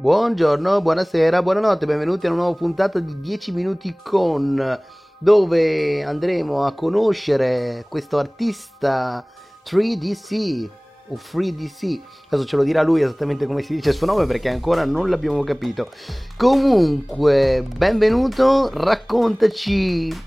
Buongiorno, buonasera, buonanotte, benvenuti a una nuova puntata di 10 minuti con dove andremo a conoscere questo artista 3DC o 3DC. Adesso ce lo dirà lui esattamente come si dice il suo nome perché ancora non l'abbiamo capito. Comunque, benvenuto, raccontaci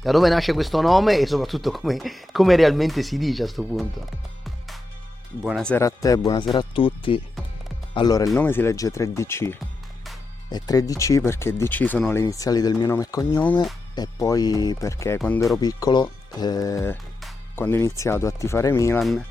da dove nasce questo nome e soprattutto come, come realmente si dice a questo punto. Buonasera a te, buonasera a tutti. Allora, il nome si legge 3DC. E 3DC perché DC sono le iniziali del mio nome e cognome e poi perché quando ero piccolo, eh, quando ho iniziato a tifare Milan,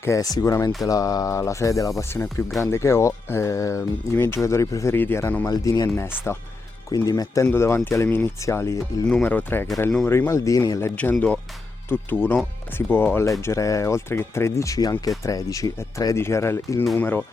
che è sicuramente la, la fede, la passione più grande che ho, eh, i miei giocatori preferiti erano Maldini e Nesta. Quindi mettendo davanti alle mie iniziali il numero 3, che era il numero di Maldini, e leggendo tutt'uno, si può leggere oltre che 13 anche 13 e 13 era il numero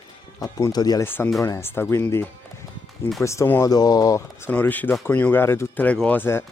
appunto di Alessandro Nesta, quindi in questo modo sono riuscito a coniugare tutte le cose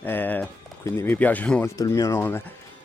e quindi mi piace molto il mio nome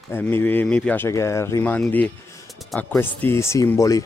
e mi, mi piace che rimandi a questi simboli.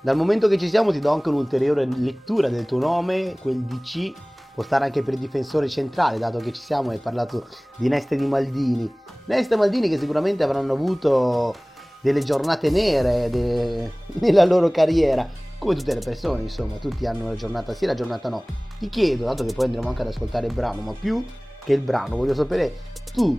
Dal momento che ci siamo ti do anche un'ulteriore lettura del tuo nome, quel DC può stare anche per difensore centrale, dato che ci siamo e hai parlato di Nesta e di Maldini. Nesta e Maldini che sicuramente avranno avuto delle giornate nere de... nella loro carriera, come tutte le persone, insomma, tutti hanno la giornata sì e la giornata no. Ti chiedo, dato che poi andremo anche ad ascoltare il brano, ma più che il brano, voglio sapere tu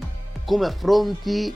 come affronti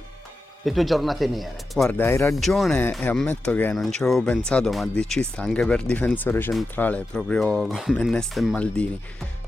le tue giornate nere. Guarda, hai ragione e ammetto che non ci avevo pensato, ma DC sta anche per difensore centrale, proprio come Nesta e Maldini.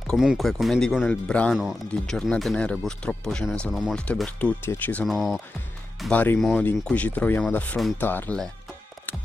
Comunque, come dico nel brano, di giornate nere purtroppo ce ne sono molte per tutti e ci sono vari modi in cui ci troviamo ad affrontarle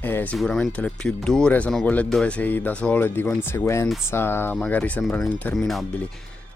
e sicuramente le più dure sono quelle dove sei da solo e di conseguenza magari sembrano interminabili.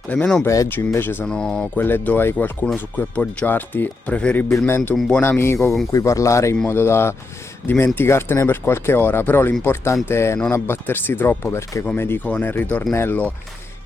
Le meno peggio invece sono quelle dove hai qualcuno su cui appoggiarti, preferibilmente un buon amico con cui parlare in modo da dimenticartene per qualche ora, però l'importante è non abbattersi troppo perché come dico nel ritornello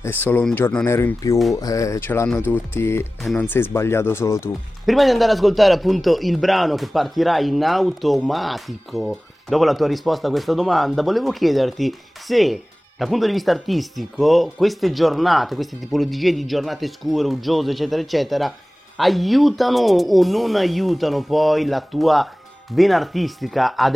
è solo un giorno nero in più, eh, ce l'hanno tutti e non sei sbagliato solo tu. Prima di andare ad ascoltare appunto il brano che partirà in automatico dopo la tua risposta a questa domanda, volevo chiederti se dal punto di vista artistico queste giornate, queste tipologie di giornate scure, uggiose, eccetera, eccetera, aiutano o non aiutano poi la tua vena artistica ad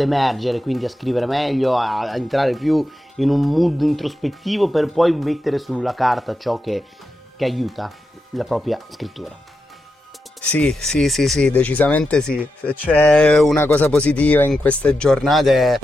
emergere, quindi a scrivere meglio, a, a entrare più in un mood introspettivo per poi mettere sulla carta ciò che, che aiuta la propria scrittura. Sì, sì, sì, sì, decisamente sì. Se c'è una cosa positiva in queste giornate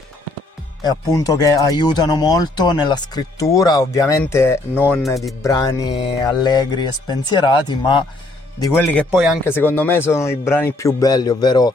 è appunto che aiutano molto nella scrittura, ovviamente non di brani allegri e spensierati, ma di quelli che poi anche secondo me sono i brani più belli, ovvero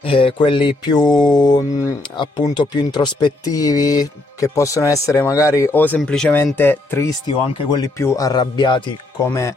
eh, quelli più mh, appunto più introspettivi che possono essere magari o semplicemente tristi o anche quelli più arrabbiati come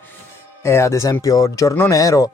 è ad esempio Giorno Nero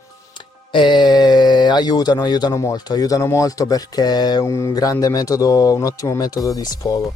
e aiutano, aiutano molto, aiutano molto perché è un grande metodo, un ottimo metodo di sfogo.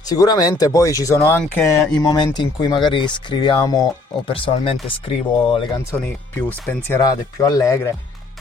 Sicuramente poi ci sono anche i momenti in cui magari scriviamo o personalmente scrivo le canzoni più spensierate, più allegre,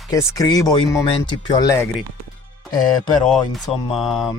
che scrivo in momenti più allegri. Eh, però insomma,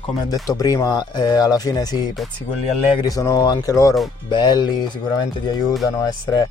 come ho detto prima, eh, alla fine sì, i pezzi quelli allegri sono anche loro belli, sicuramente ti aiutano a essere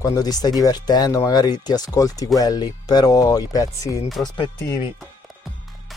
quando ti stai divertendo, magari ti ascolti quelli, però i pezzi introspettivi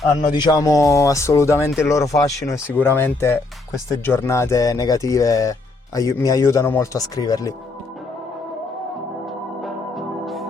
hanno diciamo assolutamente il loro fascino e sicuramente queste giornate negative ai- mi aiutano molto a scriverli.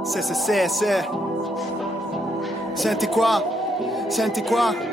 Se se se se Senti qua, senti qua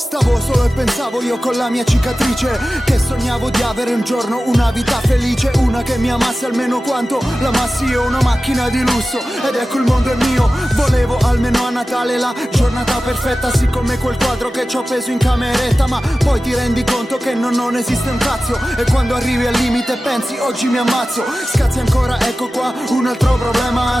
Stavo solo e pensavo io con la mia cicatrice Che sognavo di avere un giorno una vita felice Una che mi amasse almeno quanto l'amassi io Una macchina di lusso ed ecco il mondo è mio. Volevo almeno a Natale la giornata perfetta Sì come quel quadro che ci ho preso in cameretta Ma poi ti rendi conto che non, non esiste un cazzo E quando arrivi al limite pensi oggi mi ammazzo. Scazzi ancora ecco qua un altro problema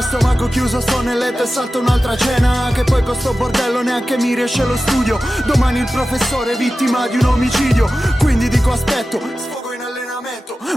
Stomaco chiuso sto nel letto e salto un'altra cena Che poi con sto bordello neanche mi riesce lo studio. Domani il professore vittima di un omicidio. Quindi dico aspetto, sfogo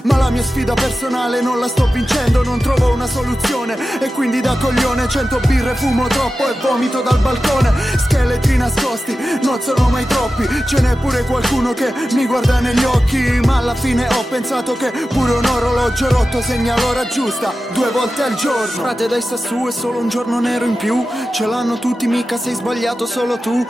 Ma la mia sfida personale non la sto vincendo Non trovo una soluzione. E quindi da coglione cento birre fumo troppo E vomito dal balcone. Scheletri nascosti non sono mai troppi. Ce n'è pure qualcuno che mi guarda negli occhi. Ma alla fine ho pensato che pure un orologio rotto segna l'ora giusta Due volte al giorno. Frate dai su è solo un giorno nero in più. Ce l'hanno tutti mica sei sbagliato solo tu.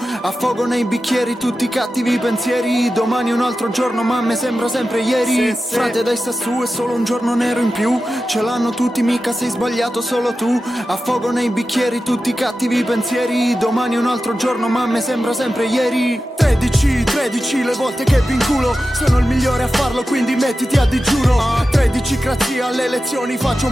Affogo nei bicchieri tutti i cattivi pensieri. Domani un altro giorno ma me sembra sempre ieri. Frate dai sta su è solo un giorno nero in più. Ce l'hanno tutti mica sei sbagliato solo tu. Affogo nei bicchieri tutti i cattivi pensieri. Domani un altro giorno ma me sembra sempre ieri 13, 13 le volte che vinculo Sono il migliore a farlo quindi mettiti a digiuro 13 grazie alle elezioni faccio un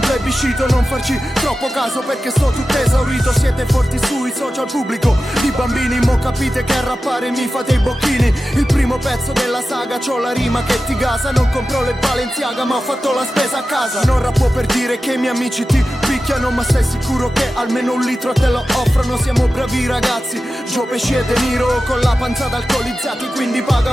plebiscito. Non farci troppo caso perché sto tutto esaurito. Siete forti sui social pubblico. Di bambini mo capite che a rappare mi fate i bocchini. Il primo pezzo della saga c'ho la rima che ti gasa. Non compro le Balenciaga ma ho fatto la spesa a casa. Non rappo per dire che i miei amici ti picchiano Ma sei sicuro che almeno un litro te lo offrono. Siamo bravi ragazzi Gio Pesci e De Niro con la panza d'alcolizzati Quindi paga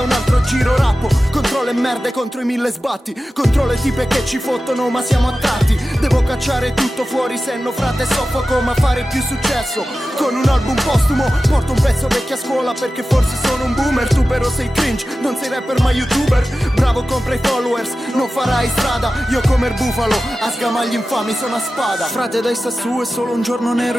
un altro giro rappo. Contro le merde contro i mille sbatti. Contro le tipe che ci fottono ma siamo attratti. Devo cacciare tutto fuori senno frate soffoco ma fare più successo. Con un album postumo porto un pezzo vecchia scuola perché forse sono un boomer. Tu però sei cringe, non sei rapper ma youtuber. Bravo compra i followers, non farai strada. Io come il bufalo, a sgamagli infami sono a spada. Frate dai su è solo un giorno nero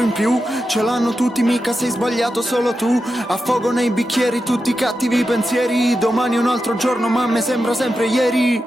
in più. Ce l'hanno tutti mica sei sbagliato solo tu. Affogo nei bicchieri tutti i cattivi pensieri Domani un altro giorno ma me sembra sempre ieri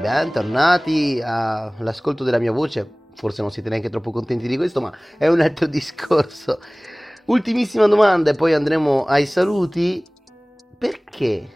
bentornati all'ascolto della mia voce. Forse non siete neanche troppo contenti di questo, ma è un altro discorso. Ultimissima domanda e poi andremo ai saluti. Perché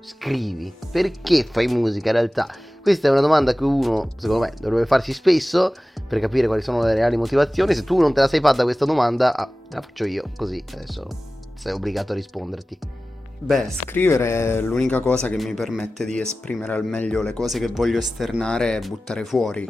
scrivi? Perché fai musica in realtà? Questa è una domanda che uno, secondo me, dovrebbe farsi spesso per capire quali sono le reali motivazioni. Se tu non te la sei fatta questa domanda, ah, te la faccio io, così adesso sei obbligato a risponderti. Beh, scrivere è l'unica cosa che mi permette di esprimere al meglio le cose che voglio esternare e buttare fuori.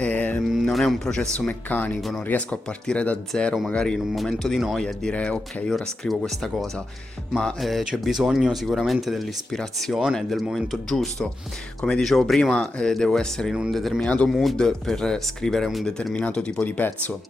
E mm, non è un processo meccanico, non riesco a partire da zero magari in un momento di noia e dire ok ora scrivo questa cosa, ma eh, c'è bisogno sicuramente dell'ispirazione e del momento giusto. Come dicevo prima eh, devo essere in un determinato mood per scrivere un determinato tipo di pezzo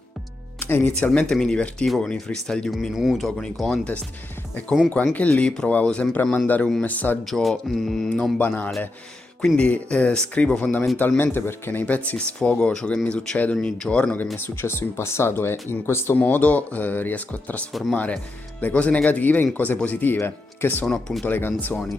e inizialmente mi divertivo con i freestyle di un minuto, con i contest e comunque anche lì provavo sempre a mandare un messaggio mh, mm, non banale. Quindi eh, scrivo fondamentalmente perché nei pezzi sfogo ciò che mi succede ogni giorno, che mi è successo in passato e in questo modo eh, riesco a trasformare le cose negative in cose positive, che sono appunto le canzoni.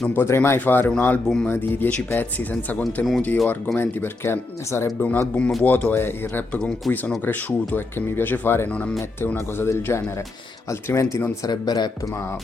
Non potrei mai fare un album di 10 pezzi senza contenuti o argomenti perché sarebbe un album vuoto e il rap con cui sono cresciuto e che mi piace fare non ammette una cosa del genere, altrimenti non sarebbe rap ma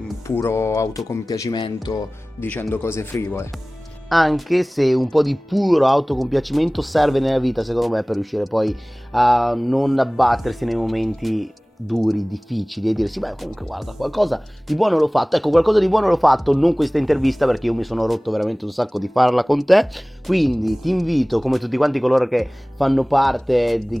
puro autocompiacimento dicendo cose frivole anche se un po' di puro autocompiacimento serve nella vita secondo me per riuscire poi a non abbattersi nei momenti duri, difficili e dirsi beh comunque guarda qualcosa di buono l'ho fatto. Ecco qualcosa di buono l'ho fatto non questa intervista perché io mi sono rotto veramente un sacco di farla con te. Quindi ti invito come tutti quanti coloro che fanno parte di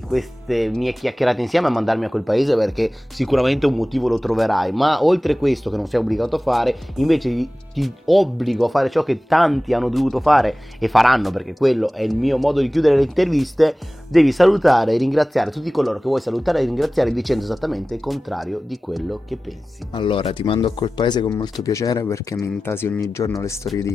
queste mie chiacchierate insieme a mandarmi a quel paese perché sicuramente un motivo lo troverai. Ma oltre questo che non sei obbligato a fare invece ti obbligo a fare ciò che tanti hanno dovuto fare e faranno perché quello è il mio modo di chiudere le interviste. Devi salutare e ringraziare tutti coloro che vuoi salutare e ringraziare dicendo esattamente esattamente contrario di quello che pensi. Allora, ti mando a quel paese con molto piacere perché mi intasi ogni giorno le storie di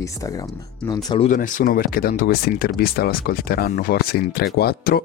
Instagram. Non saluto nessuno perché tanto questa intervista l'ascolteranno forse in 3-4.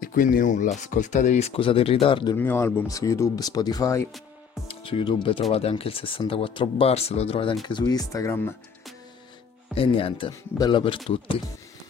E quindi nulla, ascoltatevi Scusate il ritardo, il mio album su YouTube, Spotify. Su YouTube trovate anche il 64 bars, lo trovate anche su Instagram. E niente, bella per tutti.